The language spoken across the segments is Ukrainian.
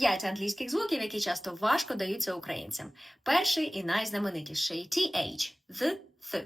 5 англійських звуків, які часто важко даються українцям. Перший і найзнаменитіший TH – the, th.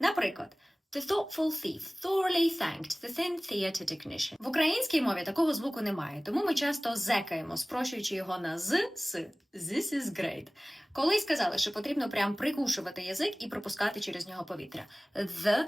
Наприклад, The thoughtful thief thoroughly thanked the thin theatre technician. В українській мові такого звуку немає, тому ми часто зекаємо, спрощуючи його на з, с. This is great. Колись сказали, що потрібно прям прикушувати язик і пропускати через нього повітря. The,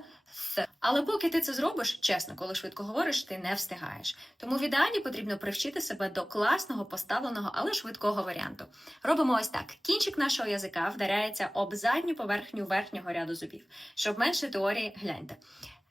th. Але поки ти це зробиш, чесно, коли швидко говориш, ти не встигаєш. Тому в ідеалі потрібно привчити себе до класного, поставленого, але швидкого варіанту. Робимо ось так: кінчик нашого язика вдаряється об задню поверхню верхнього ряду зубів. Щоб менше теорії, гляньте.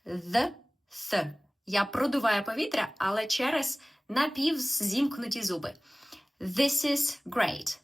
The, th. Я продуваю повітря, але через напівзімкнуті зуби. This is great.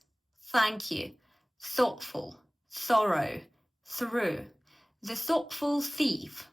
Thank you. Thoughtful. Thorough. Through. The thoughtful thief.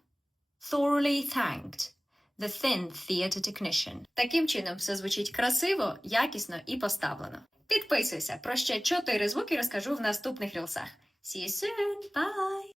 Thoroughly thanked. The thin theater technician. Таким чином все звучить красиво, якісно і поставлено. Підписуйся. Про ще чотири звуки розкажу в наступних рілсах. See you soon. Bye!